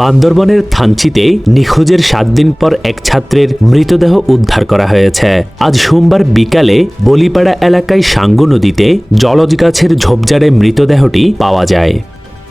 বান্দরবনের থানচিতে নিখোঁজের সাত দিন পর এক ছাত্রের মৃতদেহ উদ্ধার করা হয়েছে। আজ সোমবার বিকালে বলিপাড়া এলাকায় সাঙ্গু নদীতে জলজ গাছের ঝোপঝাড়ে মৃতদেহটি পাওয়া যায়।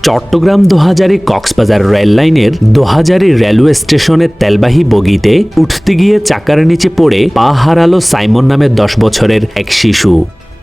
চট্টগ্রাম দোহাজারি কক্সবাজার রেল লাইনের দোহাজারি রেলওয়ে স্টেশনের তেলবাহী বগিতে উঠতে গিয়ে চাকার নিচে পড়ে পা হারালো সাইমন নামের দশ বছরের এক শিশু।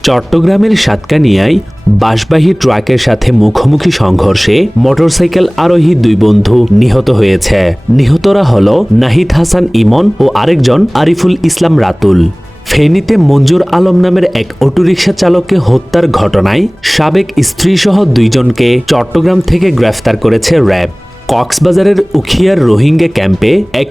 চট্টগ্রামের সাতকানিয়ায় বাসবাহী ট্রাকের সাথে মুখোমুখি সংঘর্ষে মোটরসাইকেল আরোহী দুই বন্ধু নিহত হয়েছে। নিহতরা হল নাহিদ হাসান ইমন ও আরেকজন আরিফুল ইসলাম রাতুল। ফেনীতে মঞ্জুর আলম নামের এক অটোরিকশা চালককে হত্যার ঘটনায় সাবেক স্ত্রীসহ দুইজনকে চট্টগ্রাম থেকে গ্রেফতার করেছে র্যাব। কক্সবাজারের উখিয়ার রোহিঙ্গা ক্যাম্পে এক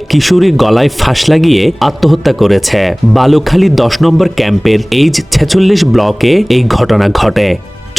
কিশোরী গলায় ফাঁস লাগিয়ে আত্মহত্যা করেছে। বালুখালী দশ নম্বর ক্যাম্পের এইচ ছেচল্লিশ ব্লকে এই ঘটনা ঘটে।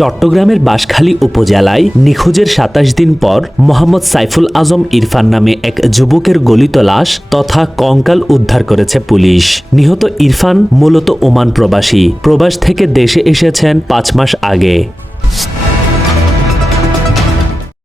চট্টগ্রামের বাঁশখালী উপজেলায় নিখোঁজের সাতাশ দিন পর মোহাম্মদ সাইফুল আজম ইরফান নামে এক যুবকের গলিত লাশ তথা কঙ্কাল উদ্ধার করেছে পুলিশ। নিহত ইরফান মূলত ওমান প্রবাসী। প্রবাস থেকে দেশে এসেছেন পাঁচ মাস আগে।